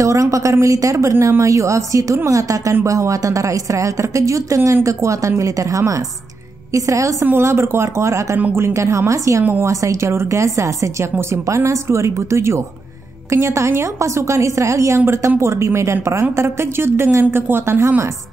Seorang pakar militer bernama Yoav Zitun mengatakan bahwa tentara Israel terkejut dengan kekuatan militer Hamas. Israel semula berkoar-koar akan menggulingkan Hamas yang menguasai jalur Gaza sejak musim panas 2007. Kenyataannya, pasukan Israel yang bertempur di medan perang terkejut dengan kekuatan Hamas.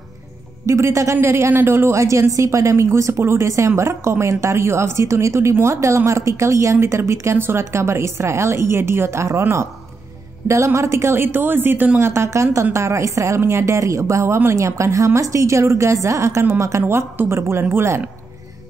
Diberitakan dari Anadolu Agency pada Minggu 10 Desember, komentar Yoav Zitun itu dimuat dalam artikel yang diterbitkan surat kabar Israel Yediot Aronot. Dalam artikel itu, Zitun mengatakan tentara Israel menyadari bahwa melenyapkan Hamas di jalur Gaza akan memakan waktu berbulan-bulan.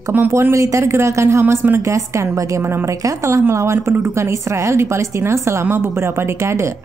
Kemampuan militer gerakan Hamas menegaskan bagaimana mereka telah melawan pendudukan Israel di Palestina selama beberapa dekade.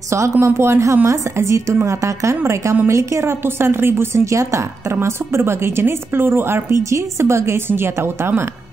Soal kemampuan Hamas, Zitun mengatakan mereka memiliki ratusan ribu senjata, termasuk berbagai jenis peluru RPG sebagai senjata utama.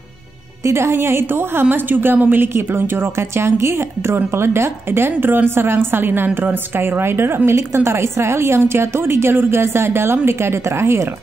Tidak hanya itu, Hamas juga memiliki peluncur roket canggih, drone peledak, dan drone serang salinan drone Skyrider milik tentara Israel yang jatuh di jalur Gaza dalam dekade terakhir.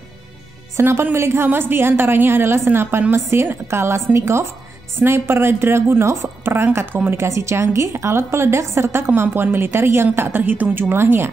Senapan milik Hamas di antaranya adalah senapan mesin Kalashnikov, sniper Dragunov, perangkat komunikasi canggih, alat peledak, serta kemampuan militer yang tak terhitung jumlahnya.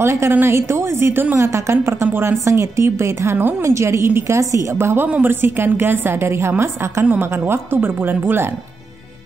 Oleh karena itu, Zitun mengatakan pertempuran sengit di Beit Hanun menjadi indikasi bahwa membersihkan Gaza dari Hamas akan memakan waktu berbulan-bulan.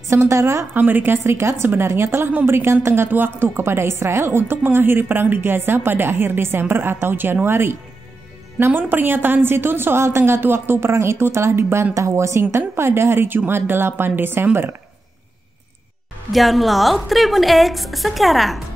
Sementara Amerika Serikat sebenarnya telah memberikan tenggat waktu kepada Israel untuk mengakhiri perang di Gaza pada akhir Desember atau Januari. Namun pernyataan Zitun soal tenggat waktu perang itu telah dibantah Washington pada hari Jumat 8 Desember. Download Tribun X sekarang